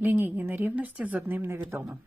Лінійні нерівності з одним невідомим.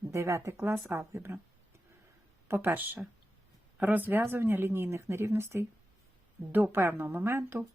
9 клас алгебра. По-перше, розв'язування лінійних нерівностей до певного моменту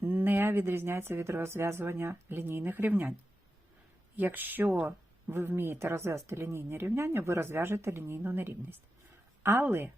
не відрізняється від розв'язування лінійних рівнянь. Якщо ви вмієте розв'язати лінійне рівняння, ви розв'яжете лінійну нерівність. Але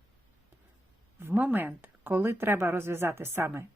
в момент, коли треба розв'язати саме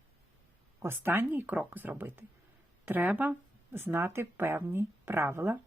останній крок зробити, треба знати певні правила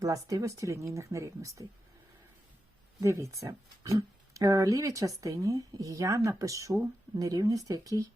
властивості лінійних нерівностей. Дивіться, в лівій частині я напишу нерівність, який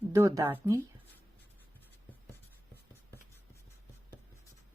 додатній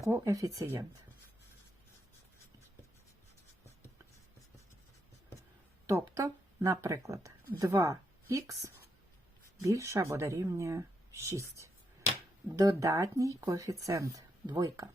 коефіцієнт. Тобто, наприклад, 2х більше або дорівнює 6. Додатній коефіцієнт двойка.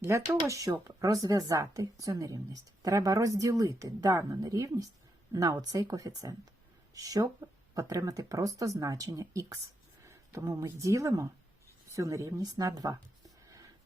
Для того, щоб розв'язати цю нерівність, треба розділити дану нерівність на оцей коефіцієнт, щоб отримати просто значення х. Тому ми ділимо цю нерівність на 2.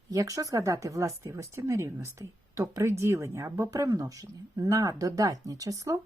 Якщо згадати властивості нерівностей, то при діленні або при множенні на додатнє число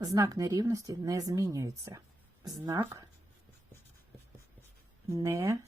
знак нерівності не змінюється. Знак не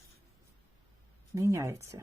міняється.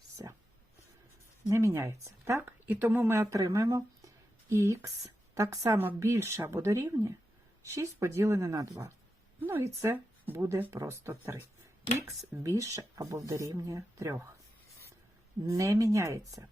Все. Не міняється. Так? І тому ми отримаємо х так само більше або дорівнює 6 поділене на 2. Ну і це буде просто 3. Х більше або дорівнює 3. Не міняється.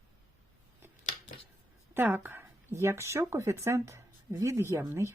Так, якщо коефіцієнт від'ємний,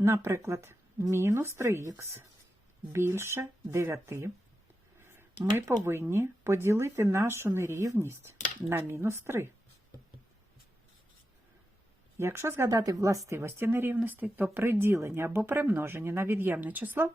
наприклад, мінус 3х більше 9, ми повинні поділити нашу нерівність на мінус 3. Якщо згадати властивості нерівності, то при діленні або при множенні на від'ємне число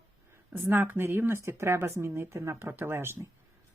знак нерівності треба змінити на протилежний.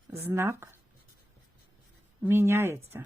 Знак міняється.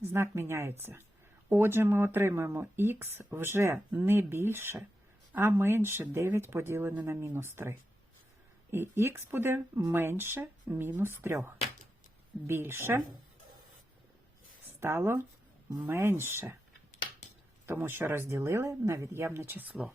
Знак міняється. Отже, ми отримаємо х вже не більше, а менше 9 поділене на мінус 3. І х буде менше мінус 3. Більше стало менше, тому що розділили на від'ємне число.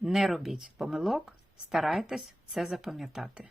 Не робіть помилок, старайтесь це запам'ятати.